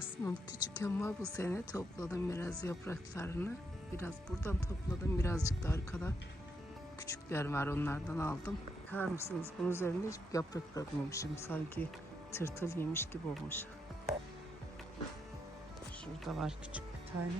Aslında küçükken var bu sene topladım biraz yapraklarını. Biraz buradan topladım birazcık da arkada. Küçükler var onlardan aldım. Bakar mısınız bunun üzerinde hiç yaprak bırakmamışım. Sanki tırtıl yemiş gibi olmuş. Şurada var küçük bir tane.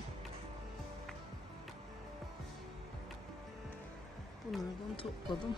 Bunlardan topladım.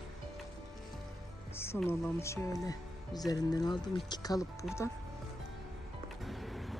Son olan şöyle üzerinden aldım iki kalıp buradan.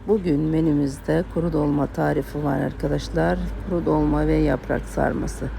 Bugün menümüzde kuru dolma tarifi var arkadaşlar. Kuru dolma ve yaprak sarması.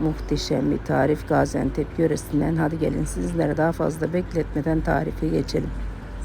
Muhteşem bir tarif Gaziantep yöresinden. Hadi gelin sizlere daha fazla bekletmeden tarife geçelim.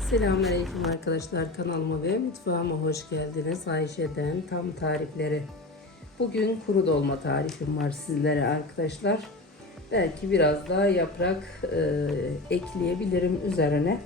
Selamünaleyküm arkadaşlar. Kanalıma ve mutfağıma hoş geldiniz. Ayşe'den tam tarifleri. Bugün kuru dolma tarifim var sizlere arkadaşlar. Belki biraz daha yaprak e, ekleyebilirim üzerine.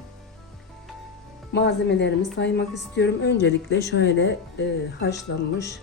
Malzemelerimi saymak istiyorum. Öncelikle şöyle e, haşlanmış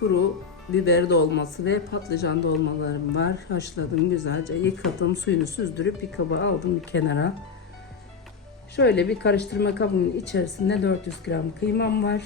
kuru biber dolması ve patlıcan dolmalarım var. Haşladım güzelce yıkadım suyunu süzdürüp bir kaba aldım bir kenara. Şöyle bir karıştırma kabının içerisinde 400 gram kıymam var.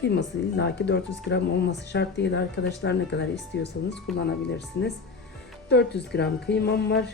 Kıyması illaki 400 gram olması şart değil arkadaşlar. Ne kadar istiyorsanız kullanabilirsiniz. 400 gram kıymam var.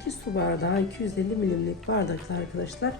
2 su bardağı 250 milimlik bardakta arkadaşlar.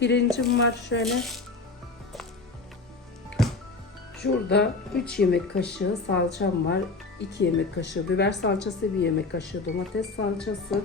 Pirincim var şöyle. Şurada 3 yemek kaşığı salçam var. 2 yemek kaşığı biber salçası, 1 yemek kaşığı domates salçası,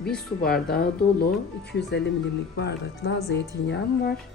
1 su bardağı dolu 250 milimlik bardakla zeytinyağım var.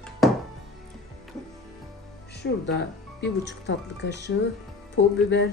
Şurada 1,5 tatlı kaşığı pul biber,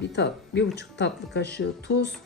bir tat, bir buçuk tatlı kaşığı tuz,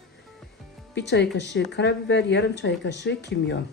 bir çay kaşığı karabiber, yarım çay kaşığı kimyon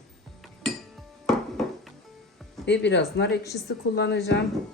ve biraz nar ekşisi kullanacağım.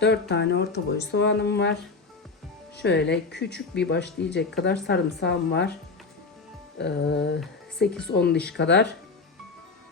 4 tane orta boy soğanım var. Şöyle küçük bir baş diyecek kadar sarımsağım var. Ee, 8-10 diş kadar.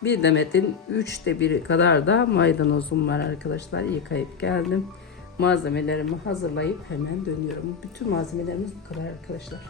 Bir demetin 3'te biri kadar da maydanozum var arkadaşlar. Yıkayıp geldim. Malzemelerimi hazırlayıp hemen dönüyorum. Bütün malzemelerimiz bu kadar arkadaşlar.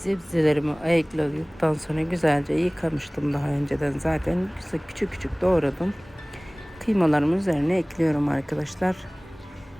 Sebzelerimi ayıkladıktan sonra güzelce yıkamıştım daha önceden zaten küçük küçük doğradım. Kıymalarımın üzerine ekliyorum arkadaşlar.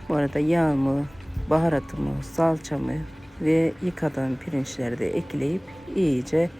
Bu arada yağımı, baharatımı, salçamı ve yıkadığım pirinçleri de ekleyip iyice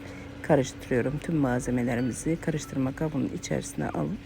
karıştırıyorum. Tüm malzemelerimizi karıştırma kabının içerisine alıp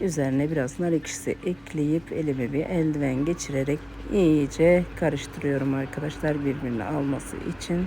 üzerine biraz nar ekşisi ekleyip elime bir eldiven geçirerek iyice karıştırıyorum arkadaşlar birbirini alması için.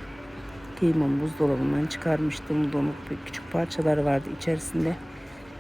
Kıymamı buzdolabından çıkarmıştım. Donuk küçük parçalar vardı içerisinde.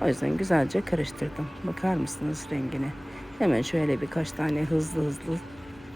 O yüzden güzelce karıştırdım. Bakar mısınız rengine? Hemen şöyle birkaç tane hızlı hızlı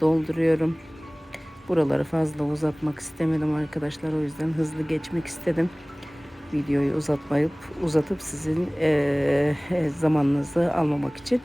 dolduruyorum. Buraları fazla uzatmak istemedim arkadaşlar. O yüzden hızlı geçmek istedim. Videoyu uzatmayıp uzatıp sizin eee, zamanınızı almamak için.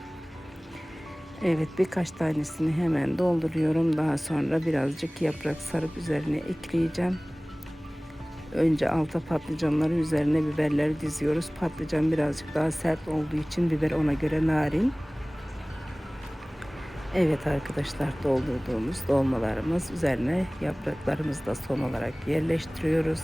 Evet birkaç tanesini hemen dolduruyorum. Daha sonra birazcık yaprak sarıp üzerine ekleyeceğim. Önce alta patlıcanları üzerine biberleri diziyoruz. Patlıcan birazcık daha sert olduğu için biber ona göre narin. Evet arkadaşlar doldurduğumuz dolmalarımız üzerine yapraklarımızı da son olarak yerleştiriyoruz.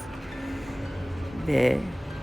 Ve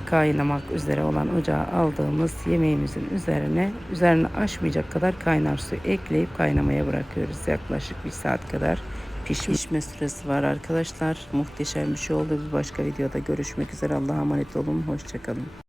kaynamak üzere olan ocağa aldığımız yemeğimizin üzerine üzerine aşmayacak kadar kaynar su ekleyip kaynamaya bırakıyoruz. Yaklaşık bir saat kadar pişme, pişme süresi var arkadaşlar. Muhteşem bir şey oldu. Bir başka videoda görüşmek üzere. Allah'a emanet olun. Hoşçakalın.